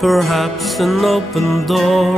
perhaps an open door.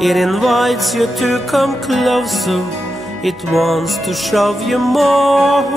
It invites you to come closer, it wants to shove you more.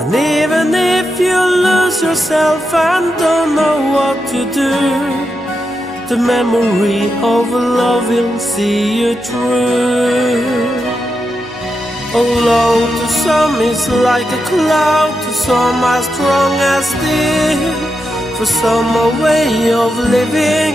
And even if you lose yourself and don't know what to do, the memory of love will see you through. Oh, love to some is like a cloud, to some as strong as steel for some a way of living,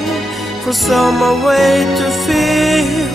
for some a way to feel.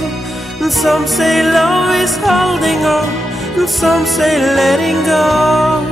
And some say love is holding on, and some say letting go.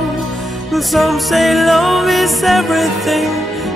And some say love is everything,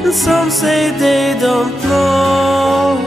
and some say they don't know.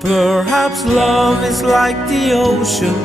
Perhaps love is like the ocean,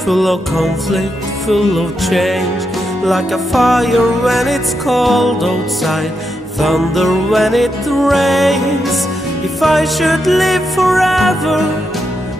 full of conflict, full of change like a fire when it's cold outside, thunder when it rains. If I should live forever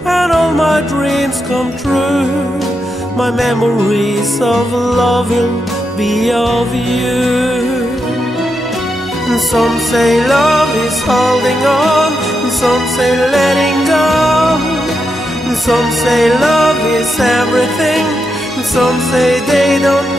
and all my dreams come true, my memories of love will be of you. And some say love is holding on, and some say letting go, and some say love is everything. And some say they don't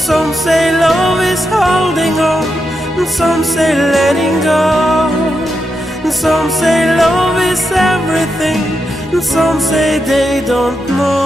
some say love is holding on. And some say letting go. And some say love is everything. And some say they don't know.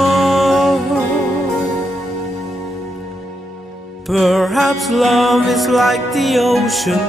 Perhaps love is like the ocean,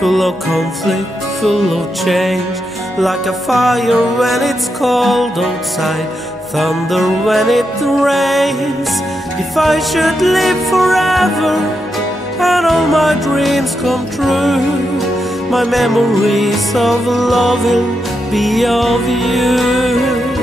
full of conflict, full of change, like a fire when it's cold outside thunder when it rains. If I should live forever and all my dreams come true, my memories of love will be of you.